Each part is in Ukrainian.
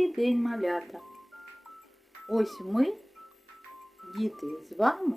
Добрий день, малята. Ось ми, діти, з вами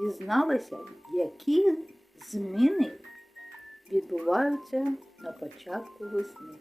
дізналися, які зміни відбуваються на початку весни.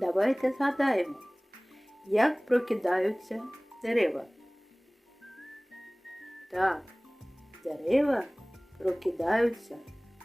Давайте згадаємо, як прокидаються дерева. Так, дерева прокидаються,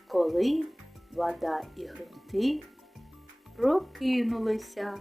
коли вода і ґрунти прокинулися.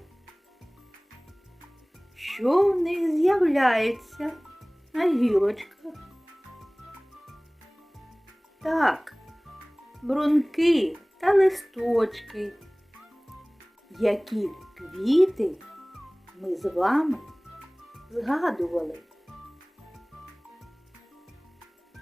Що в них з'являється на гілочках? Так, брунки та листочки. Які квіти ми з вами згадували?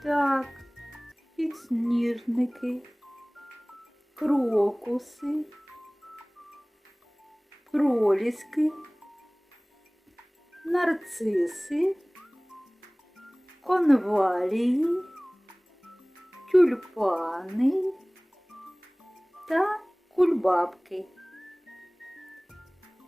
Так, підсніжники, крокуси, проліски, нарциси, конвалії, тюльпани та кульбабки.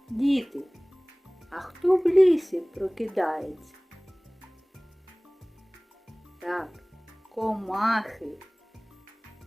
Діти, а хто в лісі прокидається? Так, комахи,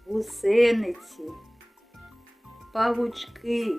гусениці, павучки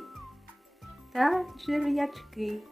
та черв'ячки.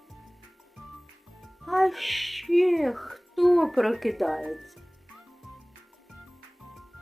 А ще хто прокидається?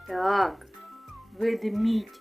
Так, ведмідь.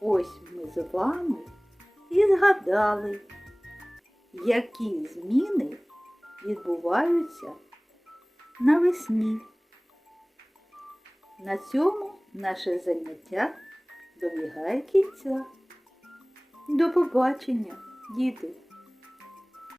Ось ми з вами і згадали, які зміни відбуваються навесні. На цьому наше заняття добігає кінця. До побачення, діти!